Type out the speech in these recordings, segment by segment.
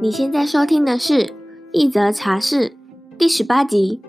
你现在收听的是《一则茶室》第十八集。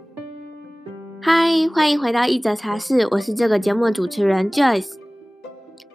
嗨，欢迎回到《一则茶室》，我是这个节目的主持人 Joyce。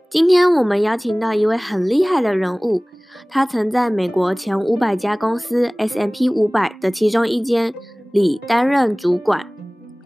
今天我们邀请到一位很厉害的人物，他曾在美国前五百家公司 S M P 五百的其中一间里担任主管，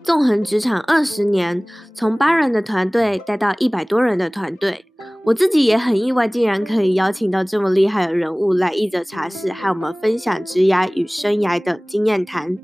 纵横职场二十年，从八人的团队带到一百多人的团队。我自己也很意外，竟然可以邀请到这么厉害的人物来一则茶室，和我们分享职涯与生涯的经验谈。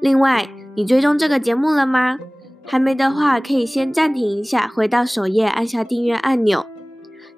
另外，你追踪这个节目了吗？还没的话，可以先暂停一下，回到首页按下订阅按钮，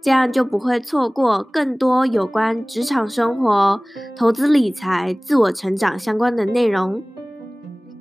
这样就不会错过更多有关职场生活、投资理财、自我成长相关的内容。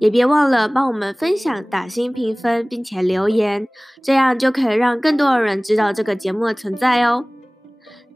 也别忘了帮我们分享、打星评分，并且留言，这样就可以让更多的人知道这个节目的存在哦。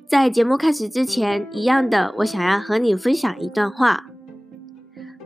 在节目开始之前，一样的，我想要和你分享一段话：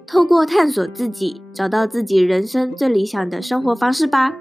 透过探索自己，找到自己人生最理想的生活方式吧。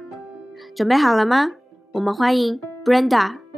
准备好了吗？我们欢迎 Brenda。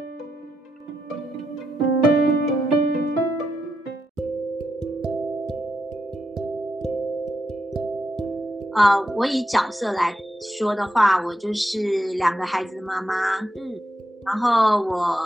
呃，我以角色来说的话，我就是两个孩子的妈妈。嗯，然后我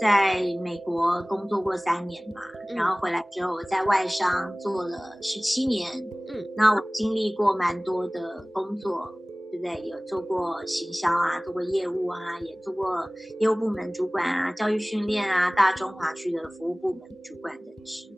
在美国工作过三年嘛，嗯、然后回来之后我在外商做了十七年。嗯，那我经历过蛮多的工作，对不对？有做过行销啊，做过业务啊，也做过业务部门主管啊，教育训练啊，大中华区的服务部门主管等职。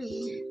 嗯，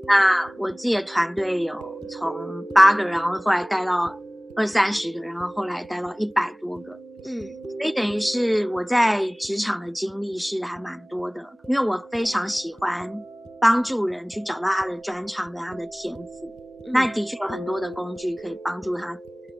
那我自己的团队有从八个，然后后来带到二三十个，然后后来带到一百多个。嗯，所以等于是我在职场的经历是还蛮多的，因为我非常喜欢帮助人去找到他的专长跟他的天赋。嗯，那的确有很多的工具可以帮助他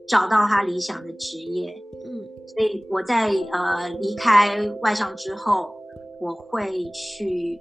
找到他理想的职业。嗯，所以我在呃离开外商之后，我会去。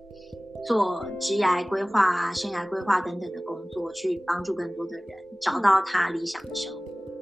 做职涯规划啊、生涯规划等等的工作，去帮助更多的人找到他理想的生活。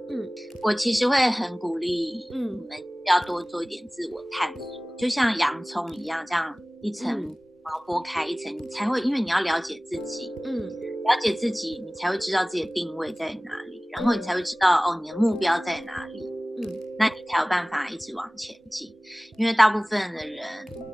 嗯，我其实会很鼓励，嗯，你们要多做一点自我探索，嗯、就像洋葱一样，这样一层毛剥开一层，你才会，因为你要了解自己，嗯，了解自己，你才会知道自己的定位在哪里，然后你才会知道哦，你的目标在哪里，嗯，那你才有办法一直往前进。因为大部分的人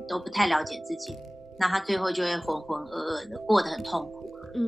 都不太了解自己。那他最后就会浑浑噩噩的过得很痛苦啊。嗯，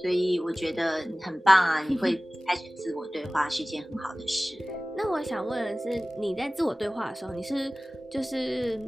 所以我觉得你很棒啊，你会开始自我对话是一件很好的事。那我想问的是，你在自我对话的时候，你是就是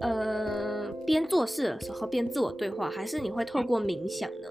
呃边做事的时候边自我对话，还是你会透过冥想呢？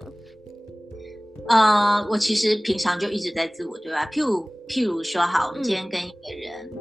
呃，我其实平常就一直在自我对话，譬如譬如说，好，我们今天跟一个人，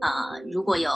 嗯、呃，如果有。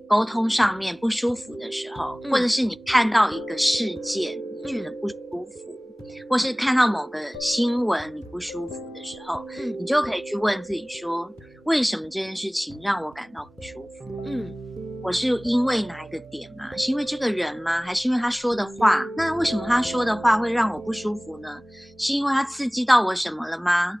沟通上面不舒服的时候，或者是你看到一个事件你觉得不舒服，嗯、或是看到某个新闻你不舒服的时候，嗯、你就可以去问自己说：为什么这件事情让我感到不舒服？嗯。我是因为哪一个点吗？是因为这个人吗？还是因为他说的话？那为什么他说的话会让我不舒服呢？是因为他刺激到我什么了吗？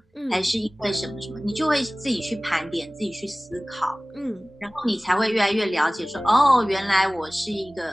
嗯，还是因为什么什么？你就会自己去盘点，自己去思考，嗯，然后你才会越来越了解说，哦，原来我是一个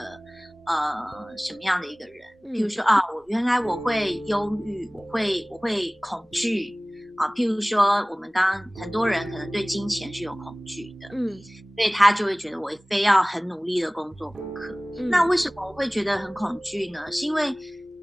呃什么样的一个人？比如说啊，我原来我会忧郁，我会我会恐惧。啊，譬如说，我们刚刚很多人可能对金钱是有恐惧的，嗯，所以他就会觉得我非要很努力的工作不可。嗯，那为什么我会觉得很恐惧呢？是因为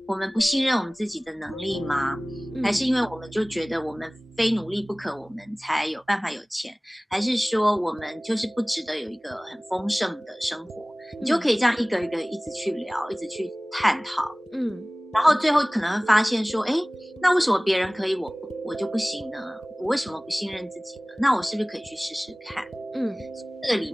我们不信任我们自己的能力吗？还是因为我们就觉得我们非努力不可，我们才有办法有钱？还是说我们就是不值得有一个很丰盛的生活？你就可以这样一个一个一直去聊，一直去探讨，嗯，然后最后可能会发现说，哎，那为什么别人可以，我不？我就不行呢？我为什么不信任自己呢？那我是不是可以去试试看？嗯，这个里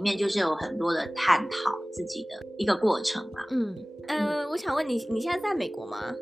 面就是有很多的探讨自己的一个过程嘛。嗯，呃，我想问你，你现在在美国吗？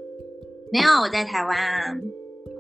没有，我在台湾啊。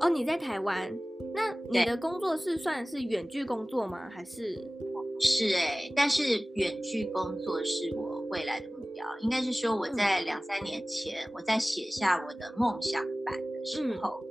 哦，你在台湾？那你的工作是算是远距工作吗？还是？是哎，但是远距工作是我未来的目标。应该是说我在两三年前，我在写下我的梦想版的时候。嗯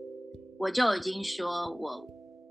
我就已经说我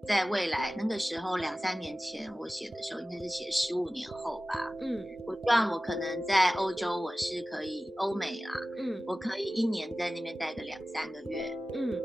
在未来那个时候两三年前我写的时候，应该是写十五年后吧。嗯，我希望我可能在欧洲，我是可以欧美啦。嗯，我可以一年在那边待个两三个月。嗯，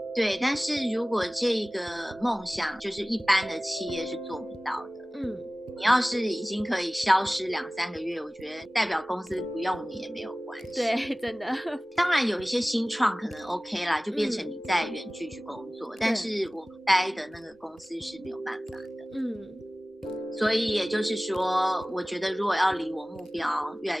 对。但是如果这个梦想就是一般的企业是做不到的。嗯。你要是已经可以消失两三个月，我觉得代表公司不用你也没有关系。对，真的。当然有一些新创可能 OK 啦，就变成你在远距去工作。嗯、但是我待的那个公司是没有办法的。嗯。所以也就是说，我觉得如果要离我目标越来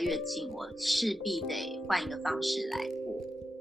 越近，我势必得换一个方式来过。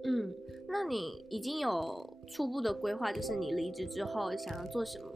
嗯，那你已经有初步的规划，就是你离职之后想要做什么吗？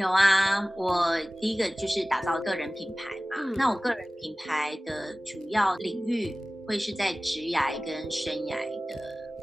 有啊，我第一个就是打造个人品牌嘛。嗯、那我个人品牌的主要领域会是在职涯跟生涯的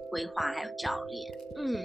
规划还有教练。嗯，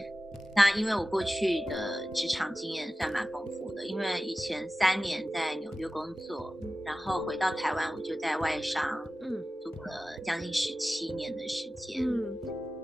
那因为我过去的职场经验算蛮丰富的，因为以前三年在纽约工作，然后回到台湾我就在外商，嗯，做了将近十七年的时间。嗯，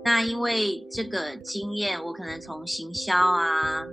那因为这个经验，我可能从行销啊。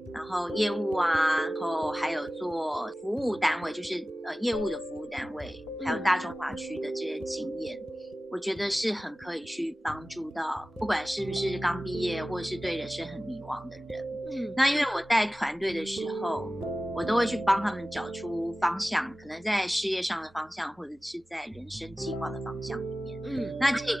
然后业务啊，然后还有做服务单位，就是呃业务的服务单位，还有大中华区的这些经验，嗯、我觉得是很可以去帮助到，不管是不是刚毕业或者是对人生很迷惘的人。嗯，那因为我带团队的时候，我都会去帮他们找出方向，可能在事业上的方向，或者是在人生计划的方向里面。嗯，那这一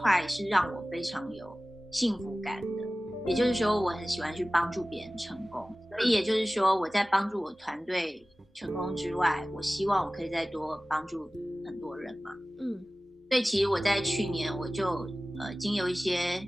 块是让我非常有幸福感的。也就是说，我很喜欢去帮助别人成功，所以也就是说，我在帮助我团队成功之外，我希望我可以再多帮助很多人嘛。嗯，所以其实我在去年我就呃，经有一些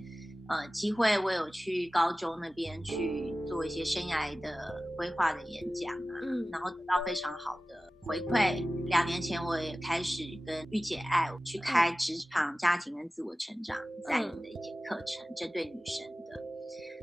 呃机会，我有去高中那边去做一些生涯的规划的演讲啊，嗯，然后得到非常好的回馈。两年前我也开始跟御姐爱去开职场、家庭跟自我成长在你的一些课程，针对女生的。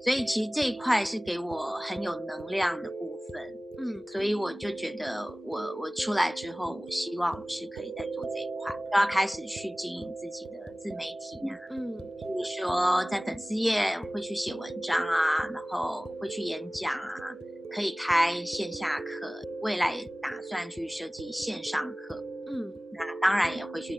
所以其实这一块是给我很有能量的部分，嗯，所以我就觉得我我出来之后，我希望我是可以再做这一块，都要开始去经营自己的自媒体啊，嗯，比如说在粉丝页会去写文章啊，然后会去演讲啊，可以开线下课，未来也打算去设计线上课，嗯，那当然也会去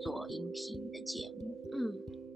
做音频的节目，嗯，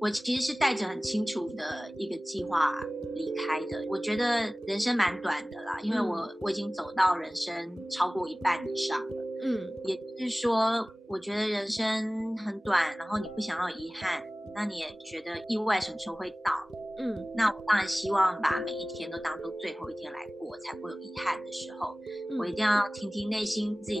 我其实是带着很清楚的一个计划。离开的，我觉得人生蛮短的啦，因为我、嗯、我已经走到人生超过一半以上了，嗯，也就是说，我觉得人生很短，然后你不想要遗憾，那你也觉得意外什么时候会到，嗯，那我当然希望把每一天都当做最后一天来过，才不会有遗憾的时候，嗯、我一定要听听内心自己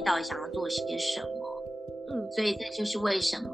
到底想要做些什么，嗯，所以这就是为什么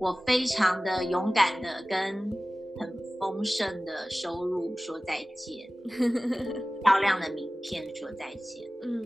我非常的勇敢的跟很。丰盛的收入说再见，漂亮的名片说再见。嗯，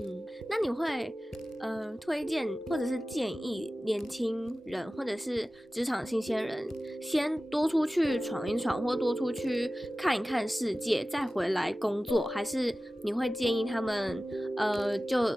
那你会呃推荐或者是建议年轻人或者是职场新鲜人先多出去闯一闯，或多出去看一看世界，再回来工作，还是你会建议他们呃就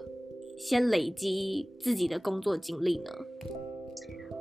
先累积自己的工作经历呢？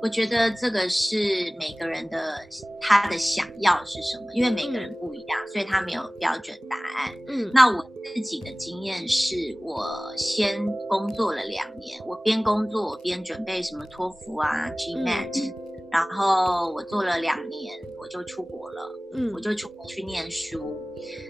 我觉得这个是每个人的他的想要是什么，因为每个人不一样，嗯、所以他没有标准答案。嗯，那我自己的经验是，我先工作了两年，我边工作我边准备什么托福啊、GMAT，、嗯、然后我做了两年，我就出国了。嗯，我就出国去念书。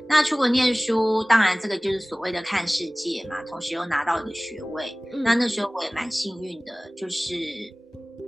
那出国念书，当然这个就是所谓的看世界嘛，同时又拿到一个学位。嗯、那那时候我也蛮幸运的，就是。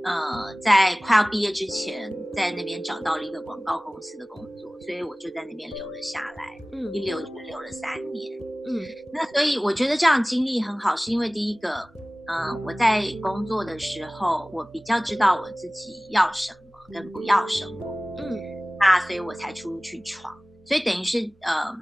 呃，在快要毕业之前，在那边找到了一个广告公司的工作，所以我就在那边留了下来。嗯，一留就留了三年。嗯，那所以我觉得这样经历很好，是因为第一个，嗯、呃，我在工作的时候，我比较知道我自己要什么跟不要什么。嗯，那所以我才出去闯。所以等于是，呃，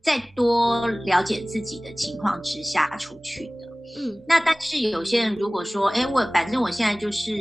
在多了解自己的情况之下出去的。嗯，那但是有些人如果说，哎，我反正我现在就是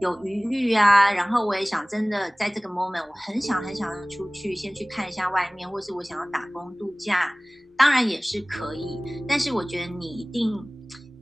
有余裕啊，然后我也想真的在这个 moment，我很想很想要出去，先去看一下外面，或是我想要打工度假，当然也是可以。但是我觉得你一定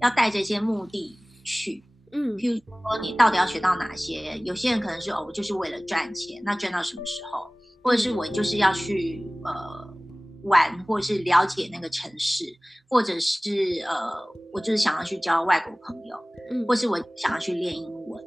要带着一些目的去，嗯，譬如说你到底要学到哪些？有些人可能是哦，我就是为了赚钱，那赚到什么时候？或者是我就是要去呃。玩，或者是了解那个城市，或者是呃，我就是想要去交外国朋友，嗯，或是我想要去练英文。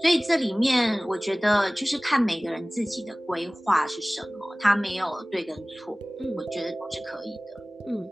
所以这里面我觉得就是看每个人自己的规划是什么，他没有对跟错，嗯，我觉得都是可以的，嗯。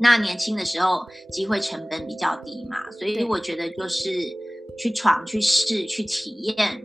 那年轻的时候机会成本比较低嘛，所以我觉得就是去闯、去试、去体验，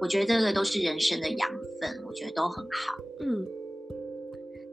我觉得这个都是人生的养分，我觉得都很好。嗯，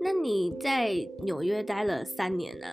那你在纽约待了三年呢？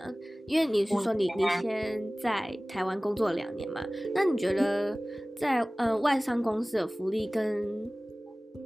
因为你是说你你先在台湾工作两年嘛？那你觉得在呃外商公司的福利跟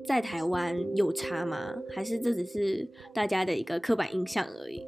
在台湾有差吗？还是这只是大家的一个刻板印象而已？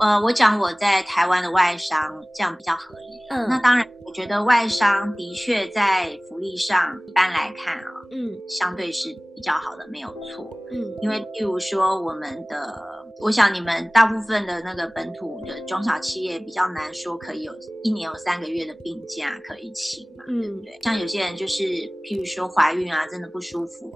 呃，我讲我在台湾的外商，这样比较合理。嗯，那当然，我觉得外商的确在福利上，一般来看啊，嗯，相对是比较好的，没有错。嗯，因为譬如说我们的，我想你们大部分的那个本土的中小企业比较难说可以有一年有三个月的病假可以请嘛，嗯，对不对？像有些人就是譬如说怀孕啊，真的不舒服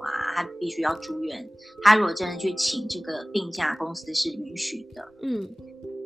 啊，他必须要住院，他如果真的去请这个病假，公司是允许的。嗯。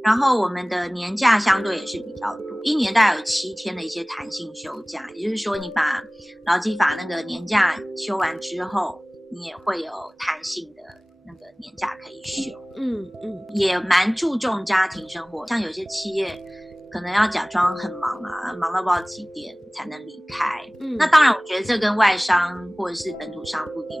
然后我们的年假相对也是比较多，一年大概有七天的一些弹性休假，也就是说，你把劳基法那个年假休完之后，你也会有弹性的那个年假可以休。嗯嗯，也蛮注重家庭生活，像有些企业可能要假装很忙啊，忙到不知道几点才能离开。嗯，那当然，我觉得这跟外商或者是本土商不一定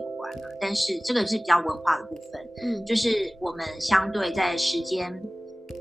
有关啊，但是这个是比较文化的部分。嗯，就是我们相对在时间。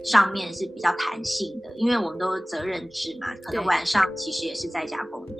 上面是比较弹性的，因为我们都是责任制嘛，可能晚上其实也是在家工作，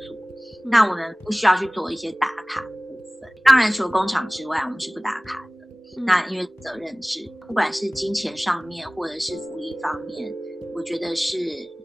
那我们不需要去做一些打卡的部分。当然，除了工厂之外，我们是不打卡的。嗯、那因为责任制，不管是金钱上面或者是福利方面，我觉得是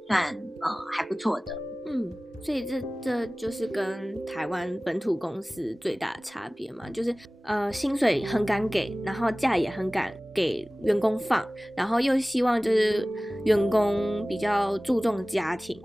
算呃还不错的。嗯。所以这这就是跟台湾本土公司最大的差别嘛，就是呃薪水很敢给，然后假也很敢给员工放，然后又希望就是员工比较注重家庭。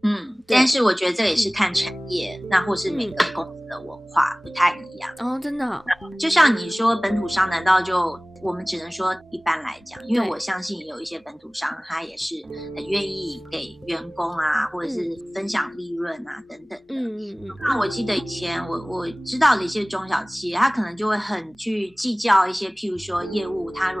嗯，但是我觉得这也是看产业，那或是每个公司的文化不太一样。哦，真的哦，就像你说本土商，难道就？我们只能说一般来讲，因为我相信有一些本土商，他也是很愿意给员工啊，或者是分享利润啊等等的。嗯嗯嗯。那我记得以前我我知道的一些中小企业，他可能就会很去计较一些，譬如说业务，他如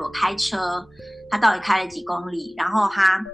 果开车，他到底开了几公里，然后他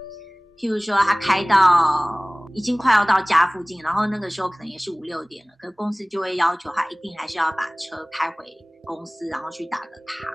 譬如说他开到已经快要到家附近，然后那个时候可能也是五六点了，可是公司就会要求他一定还是要把车开回公司，然后去打个卡。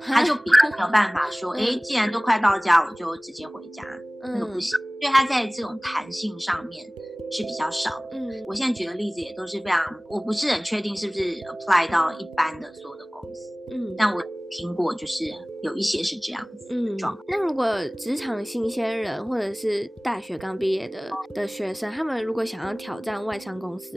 他就比较没有办法说，哎，既然都快到家，我就直接回家，那个不行。所以他在这种弹性上面是比较少的。嗯，我现在举的例子也都是非常，我不是很确定是不是 apply 到一般的所有的公司。嗯，但我。听过，就是有一些是这样子。嗯，那如果职场新鲜人或者是大学刚毕业的的学生，他们如果想要挑战外商公司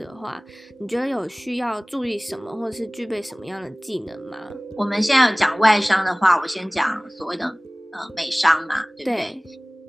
的话，你觉得有需要注意什么，或者是具备什么样的技能吗？我们现在要讲外商的话，我先讲所谓的呃美商嘛，对不对？对。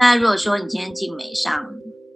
那如果说你今天进美商，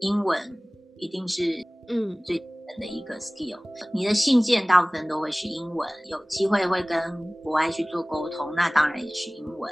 英文一定是嗯最基本。的一个 skill，你的信件大部分都会是英文，有机会会跟国外去做沟通，那当然也是英文。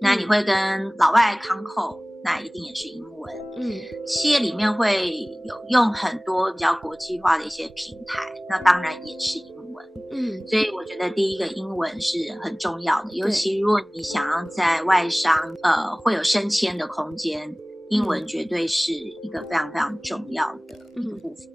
那你会跟老外 concall，那一定也是英文。嗯，企业里面会有用很多比较国际化的一些平台，那当然也是英文。嗯，所以我觉得第一个英文是很重要的，尤其如果你想要在外商，呃，会有升迁的空间，英文绝对是一个非常非常重要的一个部分。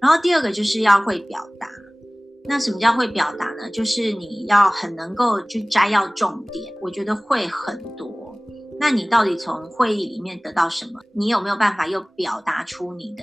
然后第二个就是要会表达，那什么叫会表达呢？就是你要很能够去摘要重点。我觉得会很多，那你到底从会议里面得到什么？你有没有办法又表达出你的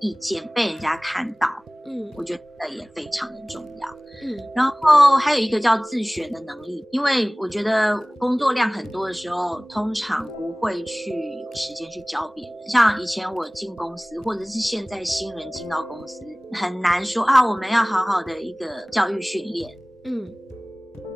意见，被人家看到？嗯，我觉得也非常的重要。嗯，然后还有一个叫自学的能力，因为我觉得工作量很多的时候，通常不会去有时间去教别人。像以前我进公司，或者是现在新人进到公司，很难说啊，我们要好好的一个教育训练。嗯，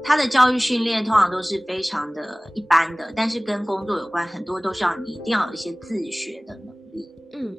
他的教育训练通常都是非常的一般的，但是跟工作有关，很多都是要你一定要有一些自学的能力。嗯。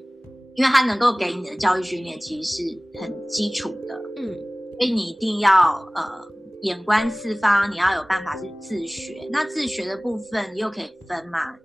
因为他能够给你的教育训练其实是很基础的，嗯，所以你一定要呃眼观四方，你要有办法去自学。那自学的部分又可以分嘛，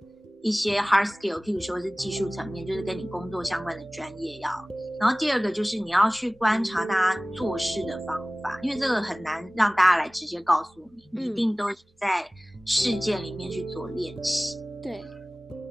一些 hard skill，譬如说是技术层面，就是跟你工作相关的专业要。然后第二个就是你要去观察大家做事的方法，因为这个很难让大家来直接告诉你，你一定都是在事件里面去做练习。对。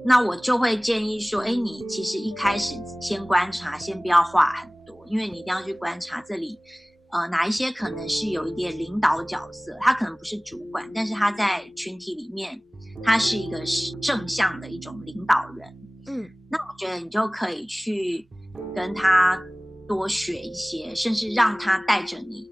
那我就会建议说，哎，你其实一开始先观察，先不要画很多，因为你一定要去观察这里。呃，哪一些可能是有一点领导角色，他可能不是主管，但是他在群体里面，他是一个正向的一种领导人。嗯，那我觉得你就可以去跟他多学一些，甚至让他带着你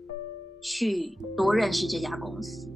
去多认识这家公司。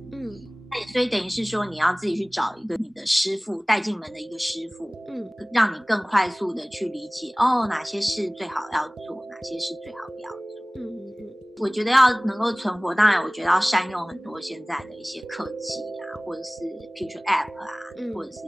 所以等于是说，你要自己去找一个你的师傅带进门的一个师傅，嗯，让你更快速的去理解哦，哪些事最好要做，哪些事最好不要做。嗯嗯嗯我觉得要能够存活，当然，我觉得要善用很多现在的一些科技啊，或者是譬如说 App 啊，嗯、或者是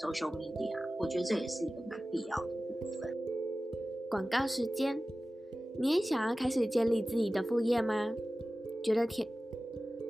social media，我觉得这也是一个蛮必要的部分。广告时间，你也想要开始建立自己的副业吗？觉得舔，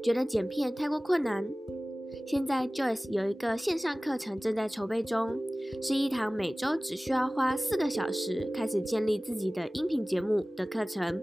觉得剪片太过困难？现在 Joyce 有一个线上课程正在筹备中，是一堂每周只需要花四个小时开始建立自己的音频节目的课程。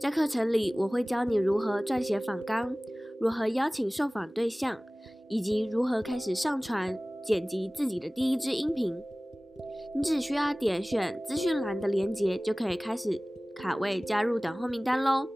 在课程里，我会教你如何撰写访纲，如何邀请受访对象，以及如何开始上传、剪辑自己的第一支音频。你只需要点选资讯栏的链接，就可以开始卡位加入等候名单喽。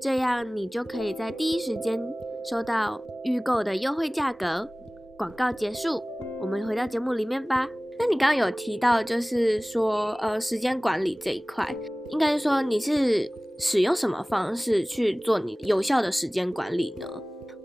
这样你就可以在第一时间收到预购的优惠价格。广告结束，我们回到节目里面吧。那你刚刚有提到，就是说，呃，时间管理这一块，应该是说你是。使用什么方式去做你有效的时间管理呢？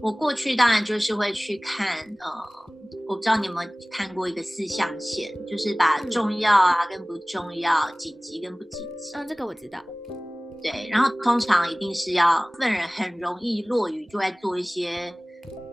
我过去当然就是会去看，呃，我不知道你有没有看过一个四象限，就是把重要啊跟不重要、紧急跟不紧急。嗯，这个我知道。对，然后通常一定是要份人很容易落于就在做一些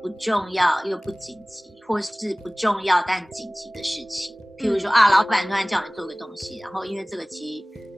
不重要又不紧急，或是不重要但紧急的事情。譬如说啊，老板突然叫你做个东西，然后因为这个其实。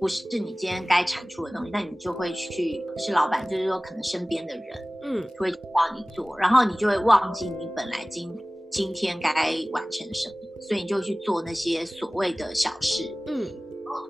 不是你今天该产出的东西，那你就会去是老板，就是说可能身边的人，嗯，会帮你做，然后你就会忘记你本来今今天该完成什么，所以你就去做那些所谓的小事，嗯，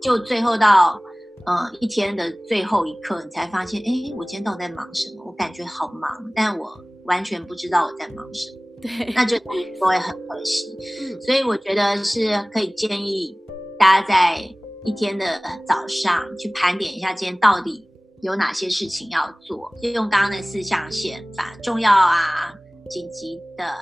就最后到呃一天的最后一刻，你才发现，哎，我今天到底在忙什么？我感觉好忙，但我完全不知道我在忙什么，对，那就都会很可惜，嗯，所以我觉得是可以建议大家在。一天的早上去盘点一下，今天到底有哪些事情要做，就用刚刚的四象限，把重要啊、紧急的，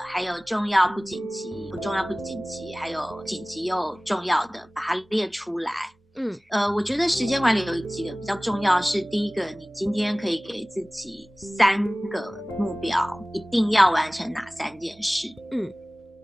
还有重要不紧急、不重要不紧急，还有紧急又重要的，把它列出来。嗯，呃，我觉得时间管理有几个比较重要，是第一个，你今天可以给自己三个目标，一定要完成哪三件事？嗯，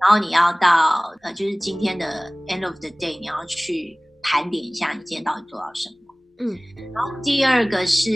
然后你要到呃，就是今天的 end of the day，你要去。盘点一下你今天到底做到什么，嗯，然后第二个是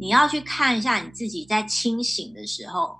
你要去看一下你自己在清醒的时候，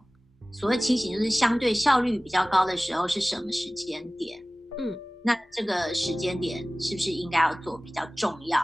所谓清醒就是相对效率比较高的时候是什么时间点，嗯，那这个时间点是不是应该要做比较重要，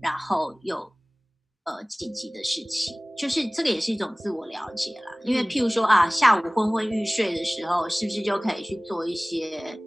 然后又呃紧急的事情，就是这个也是一种自我了解啦，因为譬如说啊，下午昏昏欲睡的时候，是不是就可以去做一些。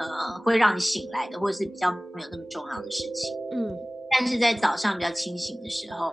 呃，会让你醒来的，或者是比较没有那么重要的事情。嗯，但是在早上比较清醒的时候，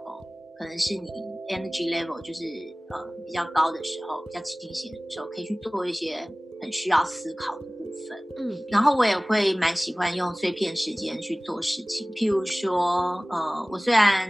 可能是你 energy level 就是呃比较高的时候，比较清醒的时候，可以去做一些很需要思考的部分。嗯，然后我也会蛮喜欢用碎片时间去做事情，譬如说，呃，我虽然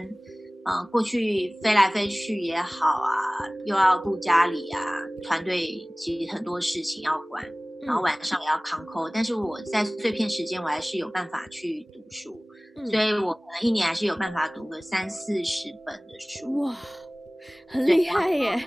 呃过去飞来飞去也好啊，又要顾家里啊，团队其实很多事情要管。然后晚上也要扛扣，但是我在碎片时间我还是有办法去读书，嗯、所以我可能一年还是有办法读个三四十本的书。哇，很厉害耶！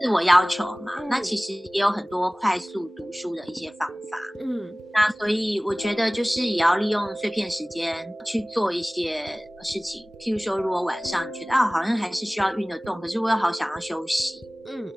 自我要求嘛，嗯、那其实也有很多快速读书的一些方法。嗯，那所以我觉得就是也要利用碎片时间去做一些事情，譬如说，如果晚上你觉得啊，好像还是需要运得动，可是我又好想要休息。嗯。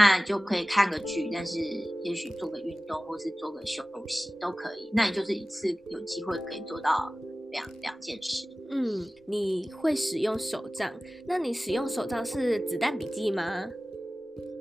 那你就可以看个剧，但是也许做个运动，或是做个休息都可以。那你就是一次有机会可以做到两两件事。嗯，你会使用手账？那你使用手账是子弹笔记吗？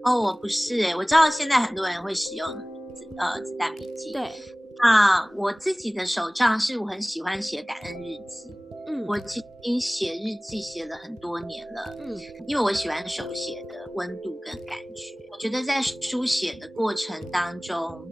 哦，我不是哎，我知道现在很多人会使用子呃子弹笔记。对，啊，我自己的手账是我很喜欢写感恩日记。嗯，我其实已经写日记写了很多年了。嗯，因为我喜欢手写的温度跟感觉。我觉得在书写的过程当中，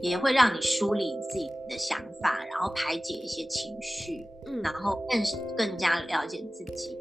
也会让你梳理自己的想法，然后排解一些情绪，嗯，然后更更加了解自己。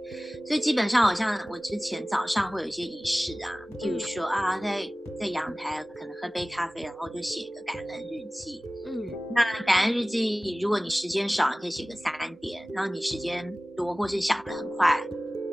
所以基本上，好像我之前早上会有一些仪式啊，譬如说啊，在在阳台可能喝杯咖啡，然后就写一个感恩日记。嗯，那感恩日记，如果你时间少，你可以写个三点；然后你时间多，或是想得很快，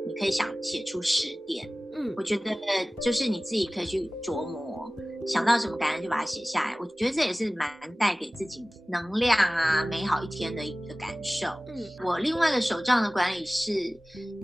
你可以想写出十点。嗯，我觉得就是你自己可以去琢磨。想到什么感恩就把它写下来，我觉得这也是蛮带给自己能量啊，美好一天的一个感受。嗯，我另外一个手账的管理是，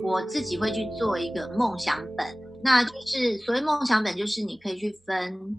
我自己会去做一个梦想本，那就是所谓梦想本，就是你可以去分，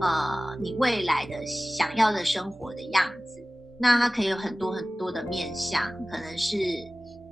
呃，你未来的想要的生活的样子，那它可以有很多很多的面向，可能是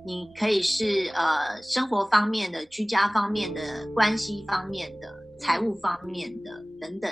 你可以是呃生活方面的、居家方面的、关系方面的。财务方面的等等，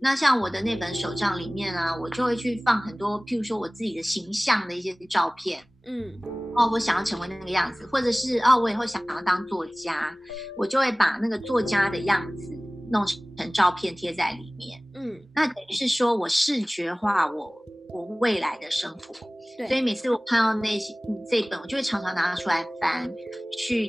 那像我的那本手账里面啊，我就会去放很多，譬如说我自己的形象的一些照片，嗯，哦，我想要成为那个样子，或者是哦，我以后想要当作家，我就会把那个作家的样子弄成照片贴在里面，嗯，那等于是说我视觉化我我未来的生活，对，所以每次我看到那些这本，我就会常常拿出来翻，去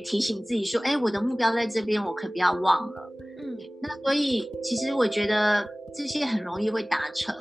提醒自己说，哎，我的目标在这边，我可不要忘了。那所以，其实我觉得这些很容易会达成。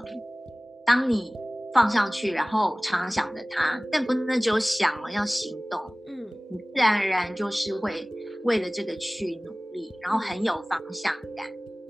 当你放上去，然后常常想着它，但不能只有想了，要行动。嗯，你自然而然就是会为了这个去努力，然后很有方向感。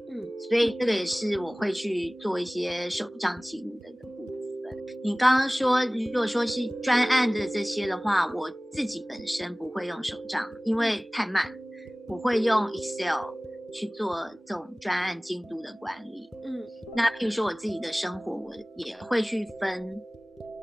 嗯，所以这个也是我会去做一些手账记录的一个部分。你刚刚说，如果说是专案的这些的话，我自己本身不会用手账，因为太慢，我会用 Excel。去做这种专案进度的管理，嗯，那譬如说我自己的生活，我也会去分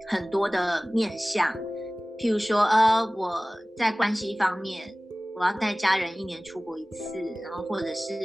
很多的面向，譬如说，呃，我在关系方面，我要带家人一年出国一次，然后或者是，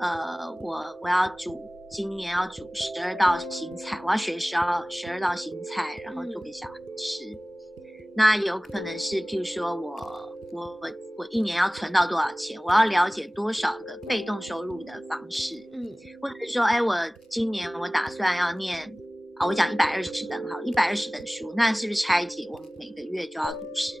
呃，我我要煮，今年要煮十二道新菜，我要学十二十二道新菜，然后做给小孩吃，嗯，那有可能是譬如说我。我我我一年要存到多少钱？我要了解多少个被动收入的方式？嗯，或者是说，哎，我今年我打算要念啊，我讲一百二十本好，一百二十本书，那是不是拆解？我们每个月就要读十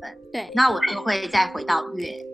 本？对，那我就会再回到月，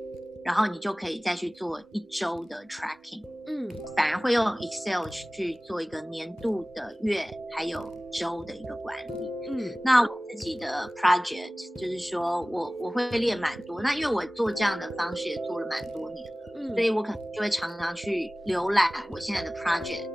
然后你就可以再去做一周的 tracking。嗯，反而会用 Excel 去做一个年度的月还有周的一个管理。嗯，那我自己的 project 就是说我我会列蛮多。那因为我做这样的方式也做了蛮多年了，嗯，所以我可能就会常常去浏览我现在的 project，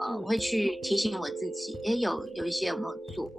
呃，我会去提醒我自己，诶，有有一些有没有做。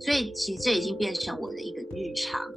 所以其实这已经变成我的一个日常。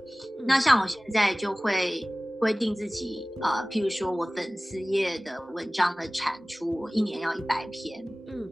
那像我现在就会。规定自己，呃，譬如说我粉丝页的文章的产出，我一年要一百篇，嗯，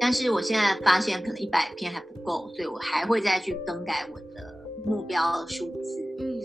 但是我现在发现可能一百篇还不够，所以我还会再去更改我的目标数字，嗯嗯，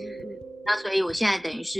那所以我现在等于是。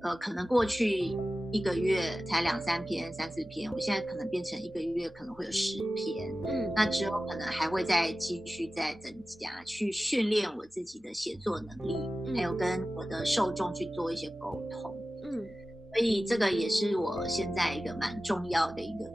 呃，可能过去一个月才两三篇、三四篇，我现在可能变成一个月可能会有十篇。嗯，那之后可能还会再继续再增加，去训练我自己的写作能力，嗯，还有跟我的受众去做一些沟通。嗯，所以这个也是我现在一个蛮重要的一个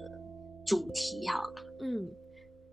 主题哈。嗯，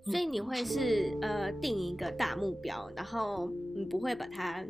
所以你会是呃定一个大目标，然后你不会把它。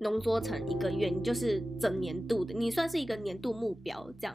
浓缩成一个月，你就是整年度的，你算是一个年度目标，这样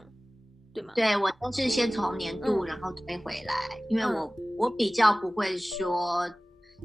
对吗？对，我都是先从年度，然后推回来，嗯、因为我我比较不会说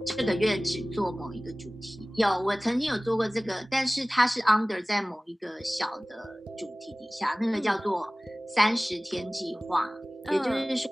这个月只做某一个主题。有，我曾经有做过这个，但是它是 under 在某一个小的主题底下，那个叫做三十天计划，嗯、也就是说，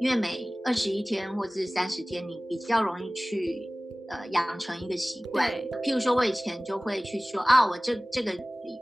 因为每二十一天或者是三十天，你比较容易去。呃，养成一个习惯。对，譬如说，我以前就会去说啊，我这这个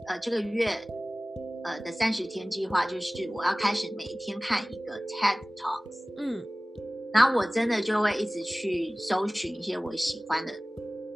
呃这个月呃的三十天计划，就是我要开始每天看一个 TED Talks。嗯，然后我真的就会一直去搜寻一些我喜欢的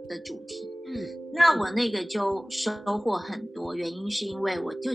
的主题。嗯，那我那个就收获很多，原因是因为我就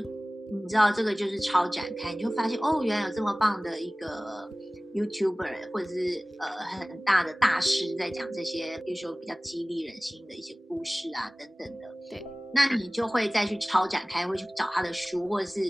你知道这个就是超展开，你就发现哦，原来有这么棒的一个 YouTuber 或者是呃很大的大师在讲这些，比如说比较激励人心的一些故事啊等等的。对，那你就会再去超展开，会去找他的书，或者是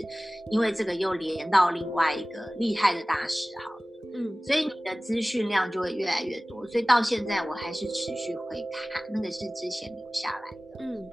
因为这个又连到另外一个厉害的大师，好了，嗯，所以你的资讯量就会越来越多。所以到现在我还是持续会看，那个是之前留下来的，嗯。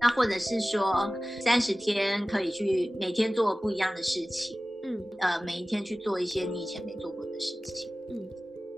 那或者是说三十天可以去每天做不一样的事情，嗯，呃，每一天去做一些你以前没做过的事情，嗯，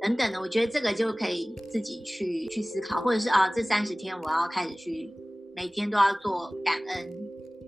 等等的，我觉得这个就可以自己去去思考，或者是啊，这三十天我要开始去每天都要做感恩，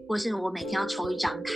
或是我每天要抽一张卡，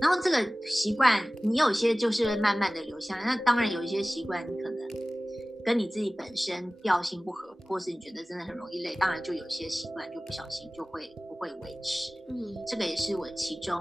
然后这个习惯你有些就是会慢慢的留下来，那当然有一些习惯你可能跟你自己本身调性不合。或是你觉得真的很容易累，当然就有些习惯就不小心就会不会维持。嗯，这个也是我其中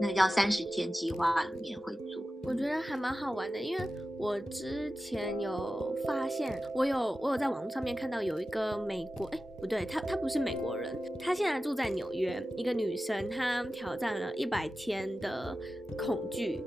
那个叫三十天计划里面会做。我觉得还蛮好玩的，因为我之前有发现，我有我有在网络上面看到有一个美国，哎，不对，她她不是美国人，她现在住在纽约，一个女生，她挑战了一百天的恐惧。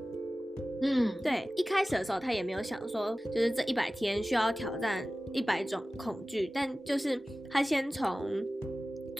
嗯，对，一开始的时候他也没有想说，就是这一百天需要挑战一百种恐惧，但就是他先从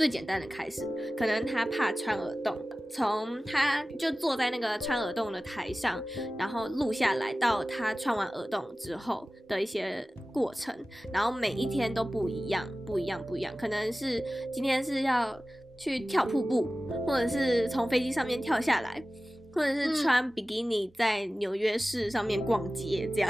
最简单的开始，可能他怕穿耳洞，从他就坐在那个穿耳洞的台上，然后录下来到他穿完耳洞之后的一些过程，然后每一天都不一样，不一样，不一样，可能是今天是要去跳瀑布，或者是从飞机上面跳下来。或者是穿比基尼在纽约市上面逛街这样，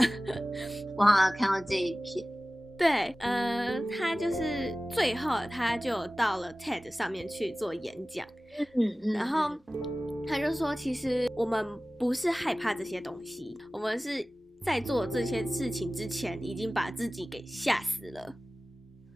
我好像，看到这一片，对，呃，他就是最后他就到了 TED 上面去做演讲，嗯嗯，然后他就说，其实我们不是害怕这些东西，我们是在做这些事情之前已经把自己给吓死了。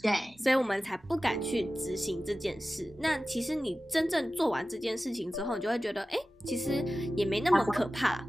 对，所以我们才不敢去执行这件事。那其实你真正做完这件事情之后，你就会觉得，哎，其实也没那么可怕。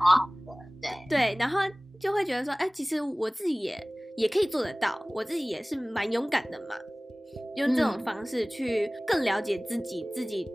对对，然后就会觉得说，哎，其实我自己也也可以做得到，我自己也是蛮勇敢的嘛。用这种方式去更了解自己，自己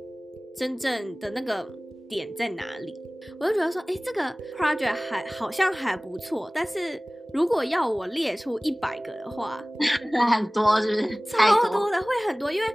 真正的那个点在哪里。我就觉得说，哎，这个 project 还好像还不错，但是。如果要我列出一百个的话，很多是不是？超多的，会很多，因为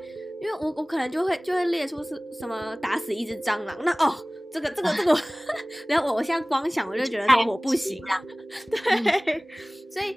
因为我我可能就会就会列出是什么打死一只蟑螂，那哦，这个这个这个，然后我我现在光想我就觉得说我不行啊，对，所以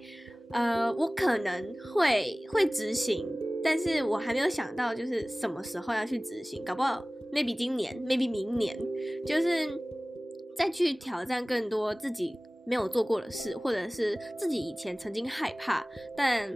呃，我可能会会执行，但是我还没有想到就是什么时候要去执行，搞不好 maybe 今年，maybe 明年，就是再去挑战更多自己。没有做过的事，或者是自己以前曾经害怕，但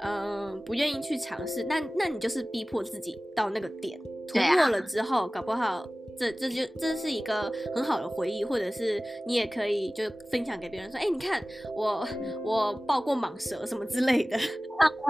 嗯、呃、不愿意去尝试，那那你就是逼迫自己到那个点，突破了之后，啊、搞不好这这就这是一个很好的回忆，或者是你也可以就分享给别人说，哎，你看我我抱过蟒蛇什么之类的，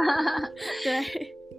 对，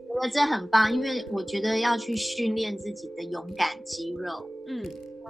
我觉得这很棒，因为我觉得要去训练自己的勇敢肌肉，嗯。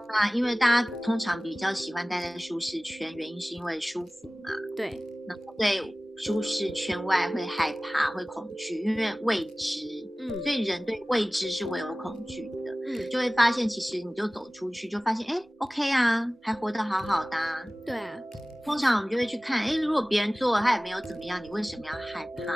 啊，因为大家通常比较喜欢待在舒适圈，原因是因为舒服嘛。对，然后对舒适圈外会害怕、会恐惧，因为未知。嗯，所以人对未知是会有恐惧的。嗯，就会发现其实你就走出去，就发现哎，OK 啊，还活得好好的啊。对啊，通常我们就会去看，哎，如果别人做了他也没有怎么样，你为什么要害怕？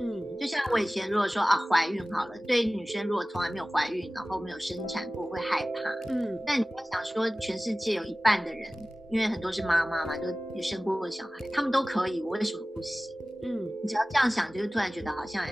嗯，就像我以前如果说啊怀孕好了，对女生如果从来没有怀孕，然后没有生产过会害怕。嗯，但你要想说，全世界有一半的人，因为很多是妈妈嘛，就有生过的小孩，他们都可以，我为什么不行？嗯，你只要这样想，就是突然觉得好像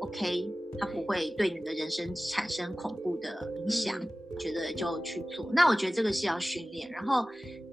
OK，他不会对你的人生产生恐怖的影响，嗯、觉得就去做。那我觉得这个是要训练，然后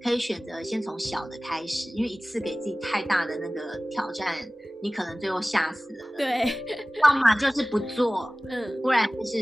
可以选择先从小的开始，因为一次给自己太大的那个挑战。你可能最后吓死了，对，要么就是不做，嗯，不然就是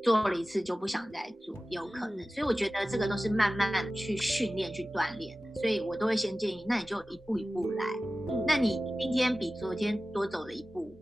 做了一次就不想再做，有可能。嗯、所以我觉得这个都是慢慢去训练、去锻炼的。所以我都会先建议，那你就一步一步来。嗯，那你今天比昨天多走了一步，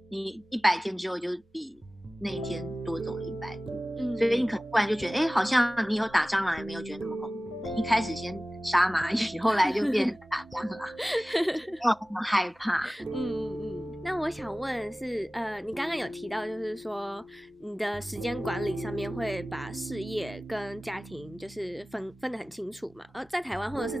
你一百天之后就比那一天多走了一百步。嗯，所以你可能突然就觉得，哎，好像你以后打蟑螂也没有觉得那么恐怖。一开始先杀蚂蚁，后来就变成打蟑螂，没有那么害怕。嗯 嗯嗯。那那我想问的是，呃，你刚刚有提到，就是说你的时间管理上面会把事业跟家庭就是分分得很清楚嘛？而在台湾或者是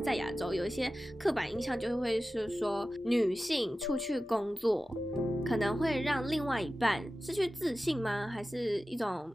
在亚洲，有一些刻板印象就会是说，女性出去工作可能会让另外一半失去自信吗？还是一种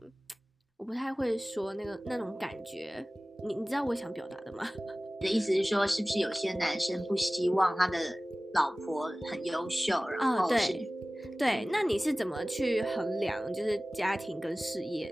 我不太会说那个那种感觉？你你知道我想表达的吗？你的意思是说，是不是有些男生不希望他的？老婆很优秀，然后对，对，那你是怎么去衡量就是家庭跟事业？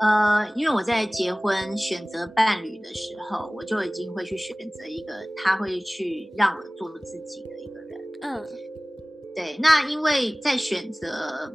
呃，因为我在结婚选择伴侣的时候，我就已经会去选择一个他会去让我做自己的一个人。嗯，对。那因为在选择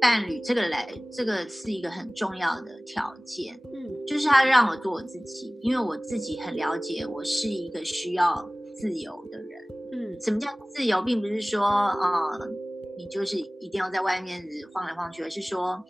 伴侣这个来，这个是一个很重要的条件。嗯，就是他让我做我自己，因为我自己很了解，我是一个需要自由的人。嗯什么叫自由，并不是说啊、呃，你就是一定要在外面晃来晃去，而是说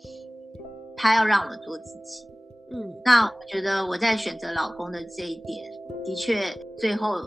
他要让我做自己。嗯，那我觉得我在选择老公的这一点，的确最后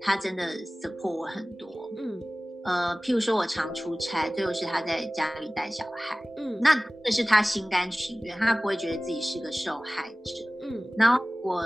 他真的 support 我很多。嗯，呃，譬如说我常出差，最后是他在家里带小孩。嗯，那这是他心甘情愿，他不会觉得自己是个受害者。嗯，然后我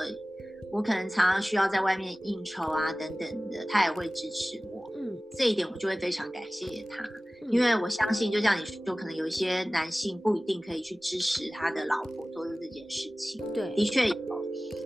我可能常常需要在外面应酬啊等等的，他也会支持我。嗯这一点我就会非常感谢他，因为我相信，就像你说，可能有一些男性不一定可以去支持他的老婆做的这件事情。对，的确有。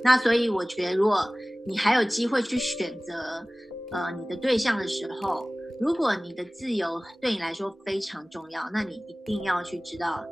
那所以我觉得，如果你还有机会去选择呃你的对象的时候，如果你的自由对你来说非常重要，那你一定要去知道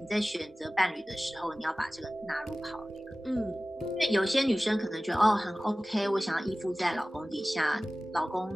你在选择伴侣的时候，你要把这个纳入考虑。嗯，因为有些女生可能觉得哦很 OK，我想要依附在老公底下，老公。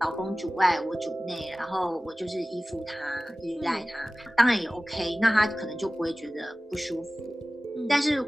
老公主外，我主内，然后我就是依附他，依赖他，嗯、当然也 OK。那他可能就不会觉得不舒服。嗯、但是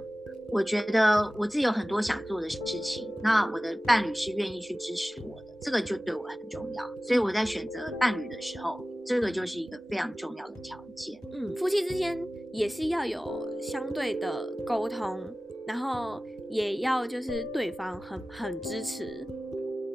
我觉得我自己有很多想做的事情，那我的伴侣是愿意去支持我的，这个就对我很重要。所以我在选择伴侣的时候，这个就是一个非常重要的条件。嗯，夫妻之间也是要有相对的沟通，然后也要就是对方很很支持。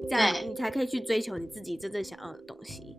这样你才可以去追求你自己真正想要的东西。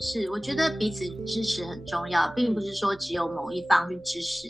是，我觉得彼此支持很重要，并不是说只有某一方去支持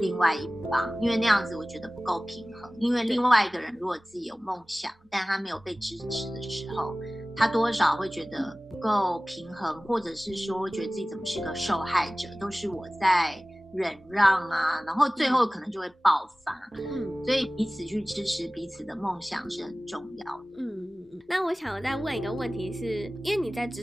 另外一方，嗯、因为那样子我觉得不够平衡。因为另外一个人如果自己有梦想，但他没有被支持的时候，他多少会觉得不够平衡，或者是说觉得自己怎么是个受害者，都是我在忍让啊，然后最后可能就会爆发。嗯，所以彼此去支持彼此的梦想是很重要的。嗯。那我想再问一个问题是，是因为你在职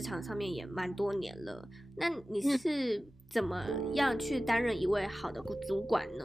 场上面也蛮多年了，那你是怎么样去担任一位好的主管呢？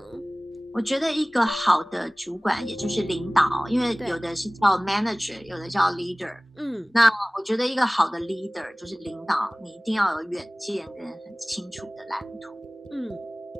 我觉得一个好的主管，也就是领导，因为有的是叫 manager，有的叫 leader。嗯，那我觉得一个好的 leader 就是领导，你一定要有远见跟很清楚的蓝图。嗯，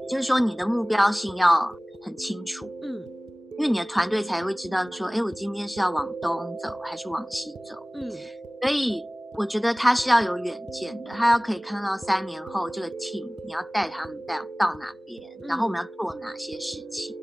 也就是说你的目标性要很清楚。嗯。因为你的团队才会知道说，哎，我今天是要往东走还是往西走？嗯，所以我觉得他是要有远见的，他要可以看到三年后这个 team 你要带他们带到哪边，然后我们要做哪些事情。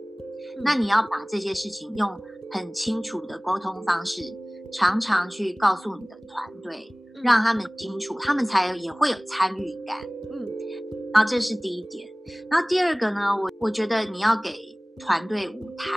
嗯，那你要把这些事情用很清楚的沟通方式，常常去告诉你的团队，让他们清楚，他们才也会有参与感。嗯，然后这是第一点，然后第二个呢，我我觉得你要给。团队舞台，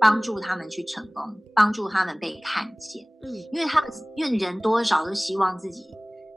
帮助他们去成功，帮助他们被看见。嗯，因为他们因为人多少都希望自己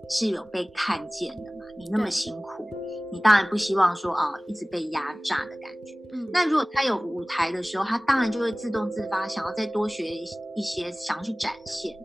是有被看见的嘛。你那么辛苦，对你当然不希望说哦，一直被压榨的感觉。嗯，那如果他有舞台的时候，他当然就会自动自发想要再多学一些，想要去展现。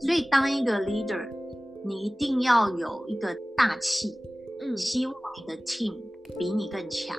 所以当一个 leader，你一定要有一个大气，嗯，希望你的 team 比你更强。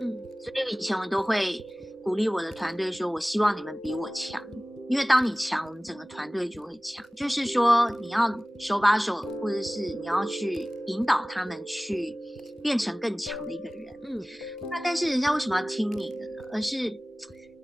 嗯，所以以前我都会鼓励我的团队说：“我希望你们比我强，因为当你强，我们整个团队就会强。就是说，你要手把手，或者是你要去引导他们去变成更强的一个人。嗯，那但是人家为什么要听你的呢？而是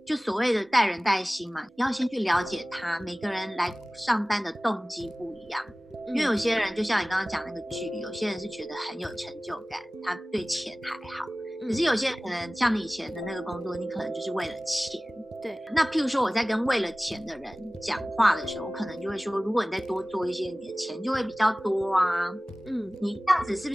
就所谓的带人带心嘛，你要先去了解他，每个人来上班的动机不一样。因为有些人就像你刚刚讲那个剧，有些人是觉得很有成就感，他对钱还好。可是有些人可能像你以前的那个工作，你可能就是为了钱，对。那譬如说我在跟为了钱的人讲话的时候，我可能就会说，如果你再多做一些，你的钱就会比较多啊。嗯，你这样子是不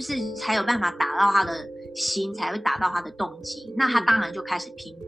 是才有办法打到他的心，才会打到他的动机？那他当然就开始拼搏。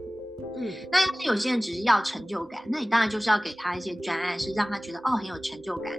嗯，那要是有些人只是要成就感，那你当然就是要给他一些专案，是让他觉得哦很有成就感，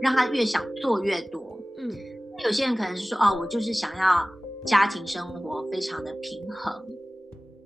让他越想做越多。嗯，那有些人可能是说哦，我就是想要家庭生活非常的平衡，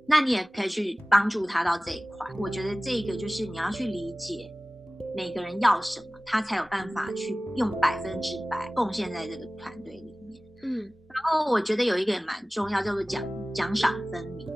那你也可以去帮助他到这一块。我觉得这个就是你要去理解每个人要什么，他才有办法去用百分之百贡献在这个团队里面。嗯，然后我觉得有一个也蛮重要，叫做奖奖赏分明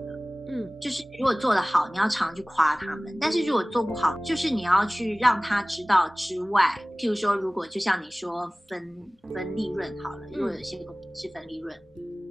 嗯。就是如果做得好，你要常常去夸他们；但是如果做不好，就是你要去让他知道之外，譬如说，如果就像你说分分利润好了，如果有些公司是分利润，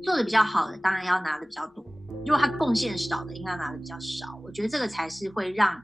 做的比较好的当然要拿的比较多；如果他贡献少的，应该拿的比较少。我觉得这个才是会让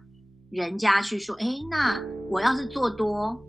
人家去说，哎，那我要是做多，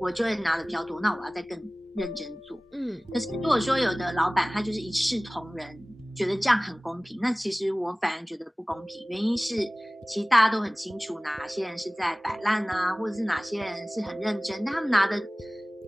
我就会拿的比较多，那我要再更认真做。嗯，可是如果说有的老板他就是一视同仁。觉得这样很公平，那其实我反而觉得不公平。原因是，其实大家都很清楚哪些人是在摆烂啊，或者是哪些人是很认真。但他们拿的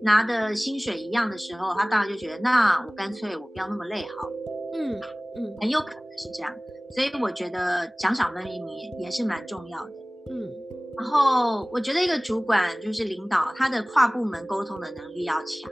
拿的薪水一样的时候，他当然就觉得，那我干脆我不要那么累好了。嗯嗯，很有可能是这样。所以我觉得奖赏分明也也是蛮重要的。嗯，然后我觉得一个主管就是领导，他的跨部门沟通的能力要强，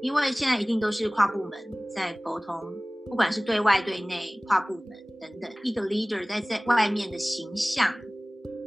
因为现在一定都是跨部门在沟通。不管是对外对内、跨部门等等，一个 leader 在在外面的形象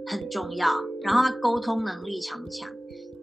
很重要，然后他沟通能力强不强？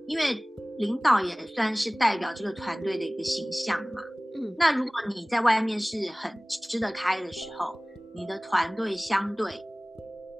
因为领导也算是代表这个团队的一个形象嘛。嗯，那如果你在外面是很吃得开的时候，你的团队相对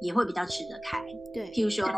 也会比较吃得开。对，譬如说，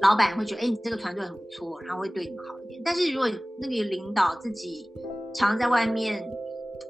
老板会觉得，哎，你这个团队很不错，然后会对你们好一点。但是如果那个领导自己常在外面，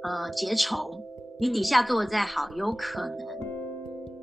呃，结仇。你底下做的再好，有可能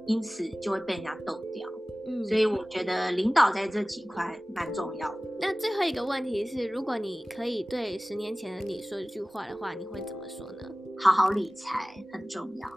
因此就会被人家斗掉。嗯，所以我觉得领导在这几块蛮重要的。那最后一个问题是，如果你可以对十年前的你说一句话的话，你会怎么说呢？好好理财很重要。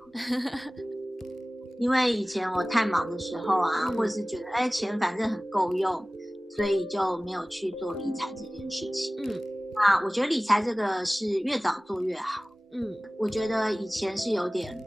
因为以前我太忙的时候啊，嗯、或者是觉得哎钱反正很够用，所以就没有去做理财这件事情。嗯，那我觉得理财这个是越早做越好。嗯，我觉得以前是有点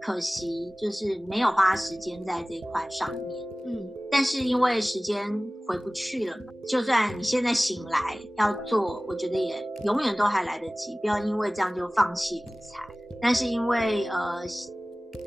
可惜，就是没有花时间在这一块上面。嗯，但是因为时间回不去了嘛，就算你现在醒来要做，我觉得也永远都还来得及，不要因为这样就放弃理财。但是因为呃，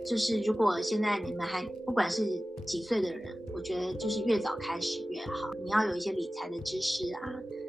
就是如果现在你们还不管是几岁的人，我觉得就是越早开始越好。你要有一些理财的知识啊，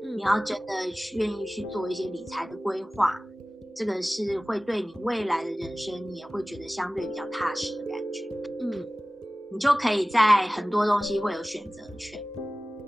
嗯，你要真的去愿意去做一些理财的规划。这个是会对你未来的人生，你也会觉得相对比较踏实的感觉。嗯，你就可以在很多东西会有选择权。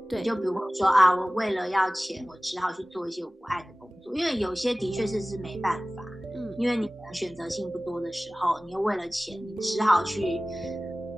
对，就比如说啊，我为了要钱，我只好去做一些我不爱的工作，因为有些的确是是没办法。嗯，因为你可能选择性不多的时候，你又为了钱，你只好去，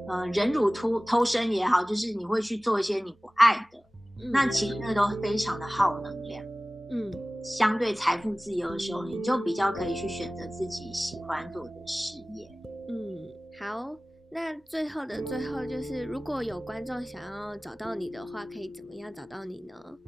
呃，忍辱偷偷生也好，就是你会去做一些你不爱的。嗯，那其实那都非常的耗能量。嗯。相对财富自由的时候，你就比较可以去选择自己喜欢做的事业。嗯，好，那最后的最后就是，如果有观众想要找到你的话，可以怎么样找到你呢？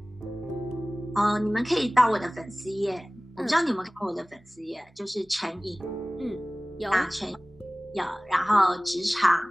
呃，你们可以到我的粉丝页，嗯、我不知道你们看我的粉丝页，就是陈颖，嗯，有啊，陈有，然后职场、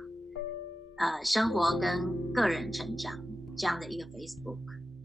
呃，生活跟个人成长这样的一个 Facebook。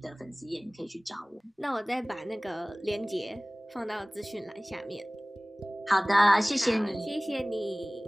的粉丝页，你可以去找我。那我再把那个链接放到资讯栏下面。好的，谢谢你，谢谢你。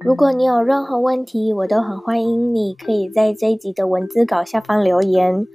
如果你有任何问题，我都很欢迎你可以在这一集的文字稿下方留言。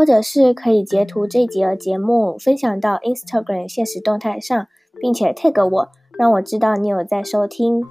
或者是可以截图这集的节目，分享到 Instagram 现实动态上，并且 tag 我，让我知道你有在收听。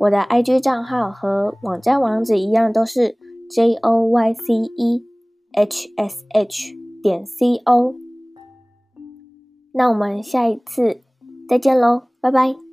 我的 IG 账号和网站网址一样，都是 J O Y C E H S H 点 C O。那我们下一次再见喽，拜拜。